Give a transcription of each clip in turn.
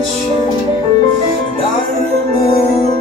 meet and I remember.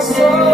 so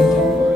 Lord.